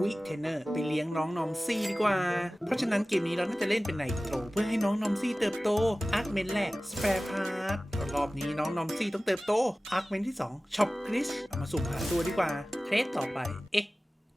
อุ๊ยเทนเนอร์ไปเลี้ยงน้องนอมซี่ดีกว่า เพราะฉะนั้นเกมนี้เราน่าจะเล่นเป็นไนโตรเพื่อให้น้องนอมซี่เติบโตอาร์คเมนแรกสเปร์พาร์ทรอบนี้น้องนอมซี่ต้องเติบโตอาร์คเมนที่2ช็อปกริชเอามาสุ่มหาตัวดีกว่าเทรดต่อไปเอ๊ะ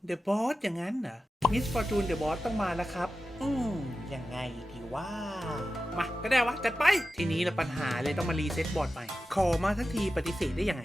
เดอะบอสอย่างนั้นเหรอมิสฟอร์จูนเดอะบอสต้องมาแล้วครับ อืมยังไงดีว่า มาก็ได้วะจัดไป ทีนี้เราปัญหาเลยต้องมารีเซ็ตบอร์ดใหม่ขอมาทั้งทีปฏิเสธได้ยังไง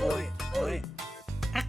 โอ้ยโอ้ย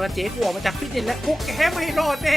เอาละเจ๊กูออกมาจากฟิตเนสแล้วพวกแกไม่รอดแน่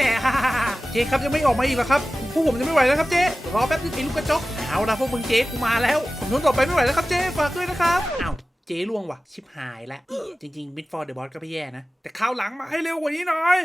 เจ๊ครับยังไม่ออกมาอีกหรอครับพวกผมจะไม่ไหวแล้วครับเจ๊รอแป๊บนึงไอ้ลูกกระจกเอาละพวกมึงเจ๊กูมาแล้ว ผมทนต่อไปไม่ไหวแล้วครับเจ๊ฝากด้วยนะครับอ้าวเจ๊ล่วงว่ะ ชิบหายแล้วจริงมิดฟอร์เดอะบอสก็ไม่แย่นะ แต่ข้าวหลังมาให้เร็วกว่านี้หน่อย